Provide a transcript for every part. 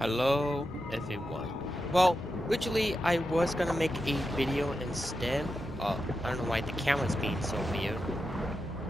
Hello, everyone. Well, originally I was gonna make a video instead. Uh, I don't know why the camera's being so weird.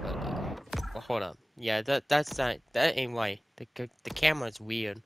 But, uh, well, hold on. Yeah, that that's not that ain't right. The the camera's weird.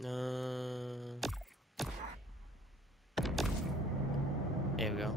Uh, there we go.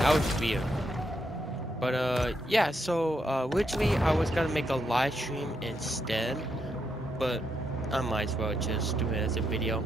That was weird. But uh, yeah. So uh, originally I was gonna make a live stream instead, but I might as well just do it as a video.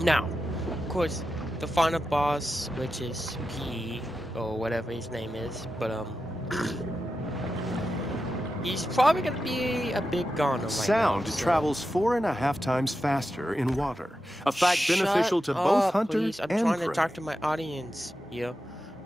Now, of course, the final boss, which is P or whatever his name is, but um, he's probably gonna be a big goner right Sound now, so- travels four and a half times faster in water. A fact Shut beneficial to up, both hunters please. I'm and trying prey. to talk to my audience, know.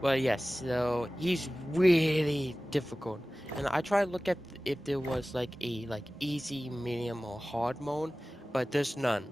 Well, yes, so he's really difficult, and I try to look at if there was like a like easy, medium, or hard mode, but there's none.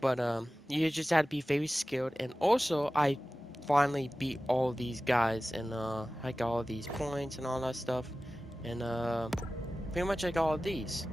But um, you just had to be very skilled, and also I finally beat all these guys, and uh, I got all these points and all that stuff, and uh, pretty much I got all these.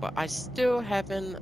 But I still haven't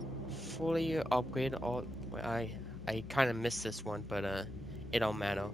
fully upgraded all. I I kind of missed this one, but uh, it don't matter.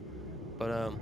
But um,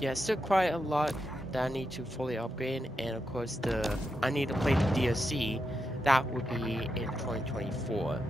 yeah, still quite a lot that I need to fully upgrade, and of course the I need to play the DLC. That would be in 2024.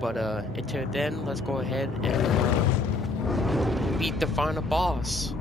But uh, until then, let's go ahead and uh, beat the final boss.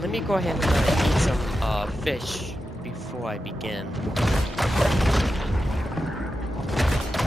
Let me go ahead and uh, eat some uh, fish before I begin.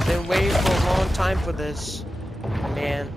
Been waiting for a long time for this. Man,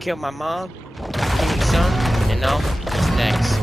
killed my mom, killed your son, and now it's next.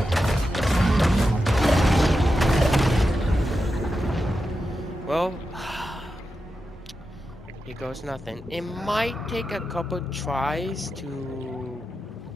Well, here goes nothing. It might take a couple tries to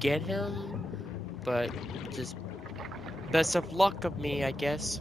get him, but just best of luck of me, I guess.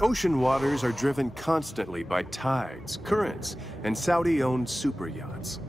Ocean waters are driven constantly by tides, currents, and Saudi-owned super yachts.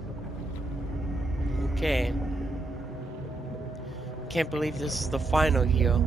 Okay. Can't believe this is the final here.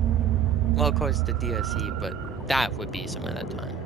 Well, of course, the DLC, but that would be some other time.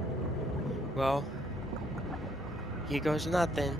Well, here goes nothing.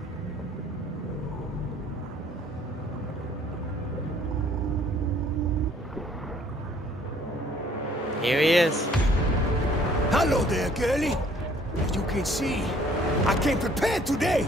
Here he is. Hello there, girlie. As you can see, I came prepared today.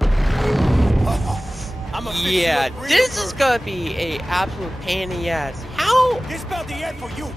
I'm Yeah, this is gonna be a absolute pain in the ass. How? This about the end for you.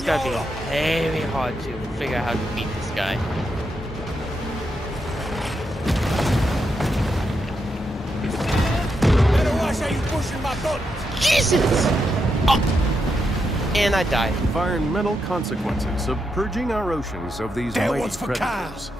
Okay, will this chum is gonna be very hard to figure out how to beat this guy. Better watch how you pushing my buttons. Jesus! Oh. And I died. Environmental consequences of purging our oceans of these That mighty one's predators.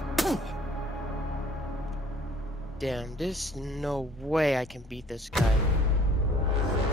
Damn, there's no way I can beat this guy.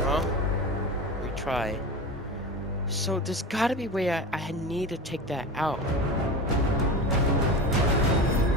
Well, we try. So there's gotta be a way I, I need to take that out.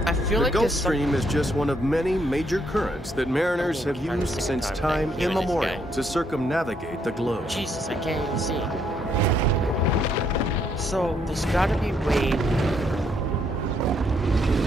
I feel The like Gulf Stream is just one of many major currents that mariners have used since time tired of hearing this immemorial to circumnavigate the globe. Jesus, I can't even see. So there's gotta be a way.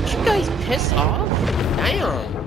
Did you guys piss off? Damn.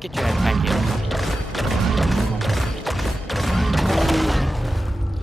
Get your head back here.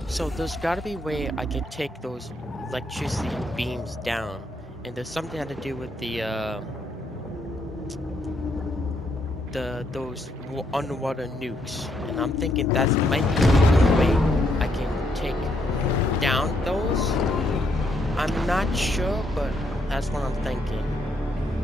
So there's gotta be a way I can take those electricity beams down. And there's something had to do with the uh the those underwater nukes, and I'm thinking that's might be the way I can take down those. I'm not sure, but that's what I'm thinking.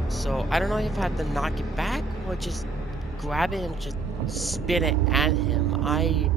So I don't know if I have to knock it back or just grab it and just spit it at him. I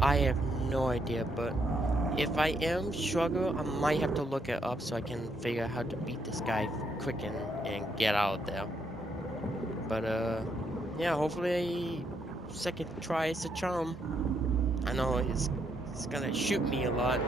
I have no idea, but if I am struggle, I might have to look it up so I can figure out how to beat this guy quick and, and get out there. But uh, yeah, hopefully second try is a charm. I know he's he's gonna shoot me a lot.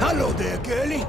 Hello there, girlie.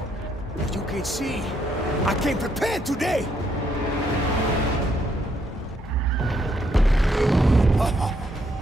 As you can see, I came prepared today.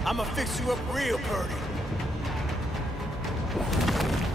I'ma fix you up real pretty.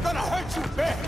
Gonna hurt you bad.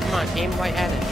Come on, aim right at it.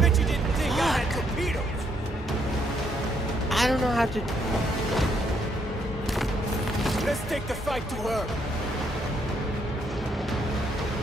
Bet you didn't think I had torpedoes. I don't know how to. Let's take the fight to her.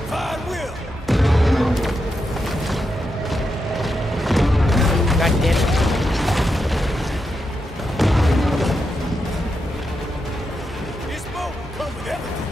Fine will. God damn it. This boat will come with everything.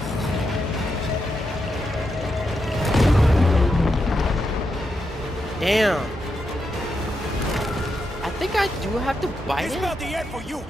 Damn. I think I do have to It's it. about the end for you.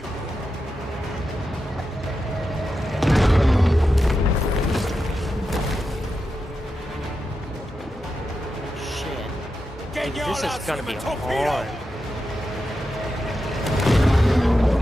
This is gonna be hard.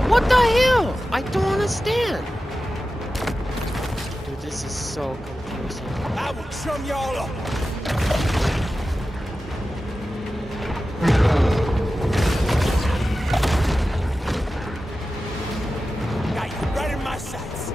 What the hell? I don't understand. Dude, this is so confusing. I will chum y'all up. Got you right in my sights.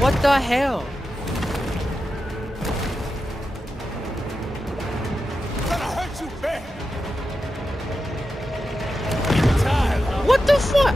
What the hell?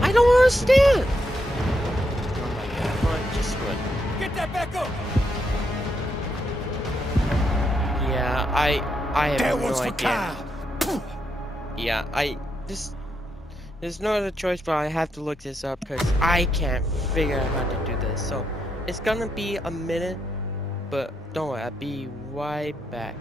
I don't understand. Oh my god. Come on, just run. Get that back up. Yeah, I I have That no one's for idea. Kyle. Yeah, I this there's no other choice but I have to look this up because I can't figure out how to do this. So it's gonna be a minute, but don't worry, I'll be right back.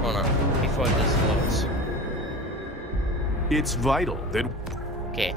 Hold on, before this loads. It's vital that Okay.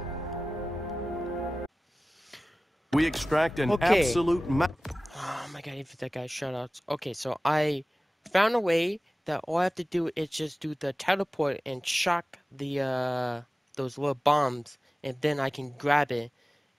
We extract an Okay. absolute ma- Oh my god, if that guy shoutouts. Okay, so I found a way that all I have to do is just do the teleport and shock the uh those little bombs and then I can grab it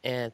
and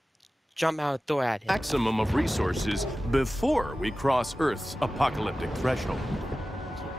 jump out and throw at him. maximum of resources before we cross Earth's apocalyptic threshold.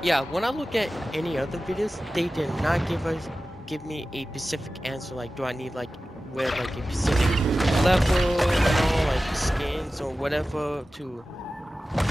Yeah, when I look at any other videos, they did not give us give me a specific answer like do I need like wear like a specific level, you know, like skins or whatever to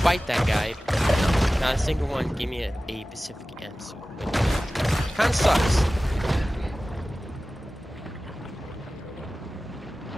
fight that guy. Not a single one gave me a, a specific answer. Kinda sucks.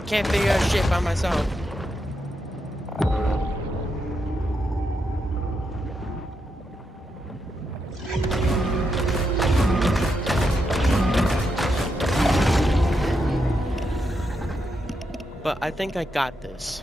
Can't figure out shit by myself. Think I got this.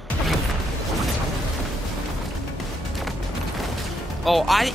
Oh, I...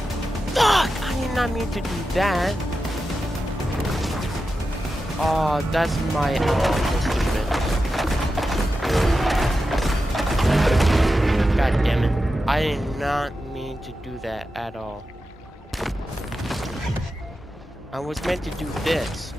Fuck! I did not mean to do that. Oh, that's my... Oh. God damn it. I did not mean to do that at all. I was meant to do this.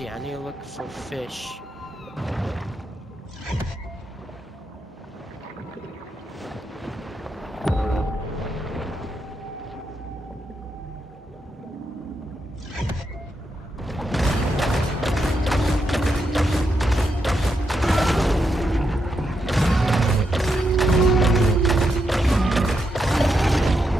I need to look for fish.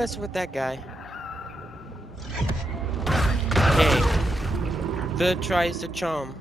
Mess with that guy. Hey, third try is the charm.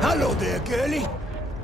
Hello there, girlie.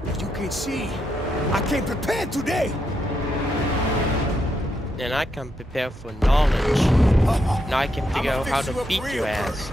As you can see, I came prepared today. And I come prepared for knowledge. Now I can figure out how to you beat your ass.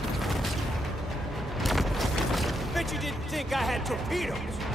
Bet you didn't think I had torpedoes.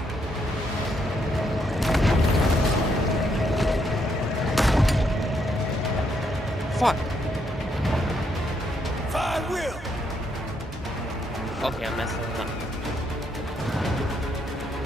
Fuck. Fine will. Okay, I'm messing up.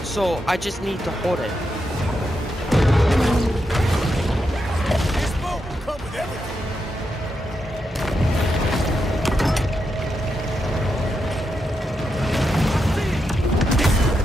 So I just need to hold it. This boat will come with everything.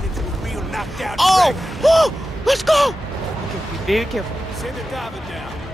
Into a real knockdown Oh! wreck. Oh! Let's go! Okay, be very careful. Send the diver down.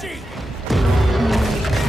We need that.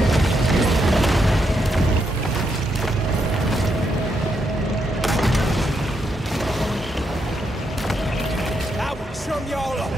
I will chum y'all up.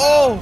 Oh!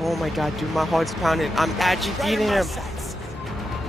Oh my god, dude, my heart's pounding. I'm actually right in beating my him.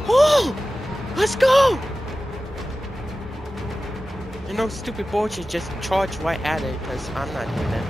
Oh! Let's go! And know, stupid bullshit, just charge right at it, because I'm not doing that.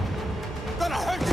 Gonna hurt you.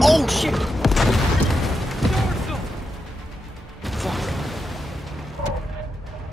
Oh shit! Fuck.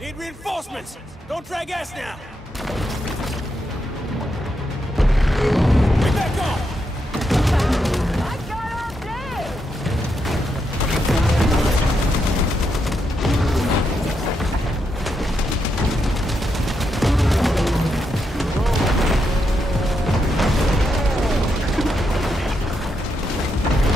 Need reinforcements. Don't drag ass now.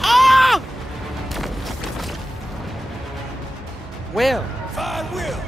Ah! Fine will.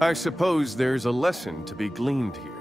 I suppose there's a lesson to be gleaned here.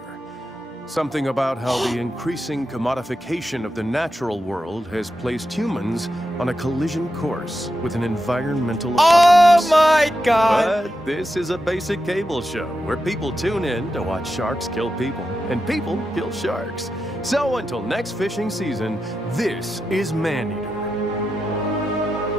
Something about how the increasing commodification of the natural world has placed humans on a collision course with an environmental Oh apocalypse. my god! But this is a basic cable show where people tune in to watch sharks kill people and people kill sharks. So until next fishing season, this is Maneater.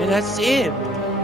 And that's it.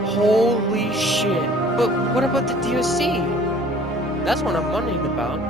Holy shit. But what about the DLC? That's what I'm wondering about.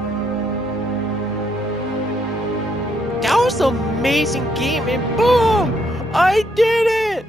That was an amazing game and boom! I did it!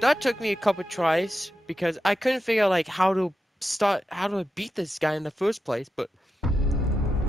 That took me a couple tries because I couldn't figure out like how to start how to beat this guy in the first place, but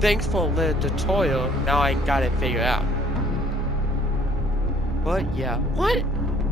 thanks for the tutorial, now I got it figured out. But yeah, what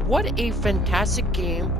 what a fantastic game.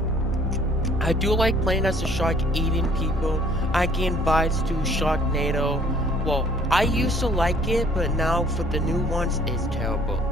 I do like playing as a shark eating people. I gain vibes to Sharknado. Well, I used to like it, but now for the new ones, it's terrible.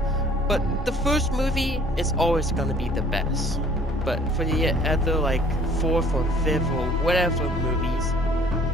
But the first movie is always gonna be the best. But for the other like fourth or fifth or whatever movies,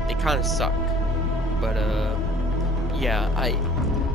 they kind of suck. But uh, yeah, I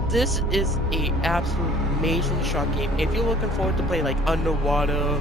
this is a absolute amazing shark game. If you're looking forward to play like underwater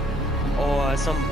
or some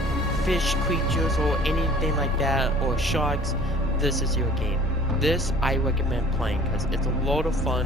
fish creatures or anything like that or sharks, this is your game. This I recommend playing because it's a lot of fun.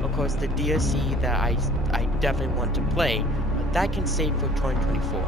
Of course, the DLC that I I definitely want to play, but that can save for 2024.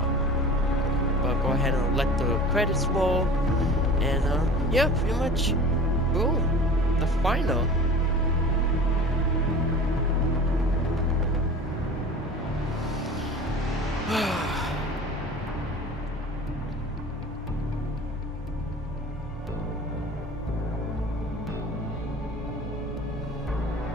But go ahead and let the credits roll, and uh, yeah, pretty much, boom, the final.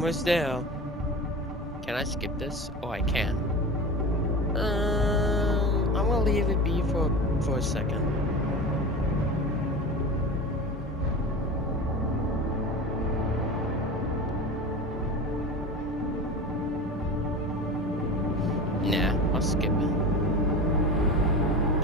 Almost there. Can I skip this? Oh, I can. Um, I'm gonna leave it be for for a second. Nah, I'll skip it.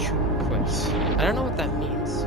Truth Quest. I don't know what that means.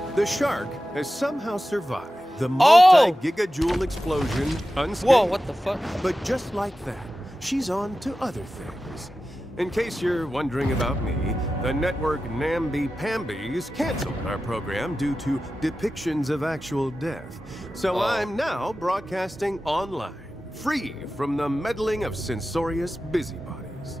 The shark has somehow survived the Oh! multi-gigajoule explosion unscathed. Whoa, what the fuck? But just like that, she's on to other things. In case you're wondering about me, the network Namby-Pambies canceled our program due to depictions of actual death. So Oh. I'm now broadcasting online, free from the meddling of censorious busybodies.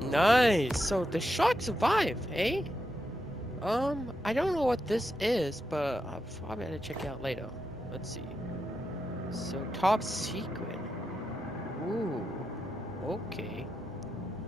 Nice. So the shark survived, eh? Um, I don't know what this is, but I'll probably to check it out later. Let's see. So top secret. Ooh. Okay.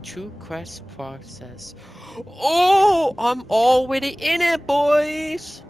Truth Quest process. Oh, I'm already in it, boys.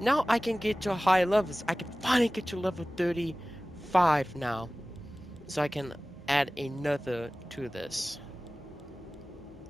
Now I can get to high levels. I can finally get to level 35 now. So I can add another to this.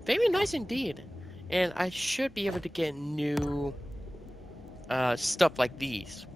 Very nice indeed. And I should be able to get new uh, stuff like these.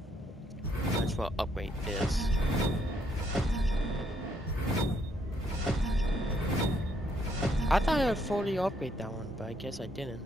As well upgrade this. I thought I'd fully upgrade that one, but I guess I didn't.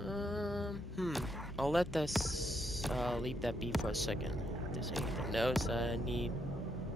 Um, hmm. I'll let this, uh, leave that be for a second. There's anything else I need.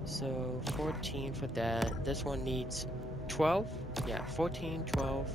So, 14 for that. This one needs 12? Yeah, 14, 12.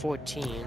14.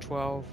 12.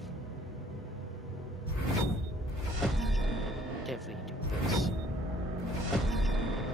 Definitely do this.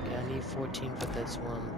Okay, I need 14 for this one.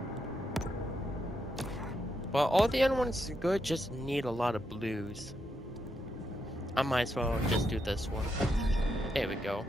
But all the other ones are good, just need a lot of blues. I might as well just do this one. There we go.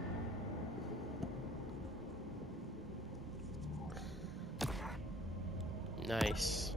Nice.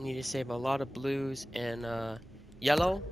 Need to save a lot of blues and uh, yellow.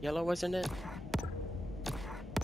Yellow wasn't it?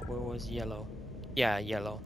Where was yellow? Yeah, yellow.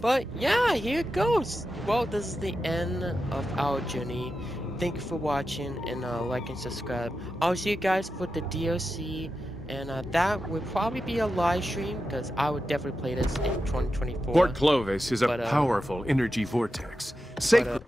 But yeah, here it goes. Well, this is the end of our journey. Thank you for watching and uh, like and subscribe. I'll see you guys for the DLC and uh, that would probably be a live stream because I would definitely play this in 2024. Port Clovis is a But, uh, powerful energy vortex. But, uh,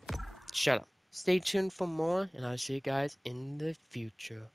shut up. Stay tuned for more and I'll see you guys in the future.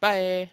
Bye.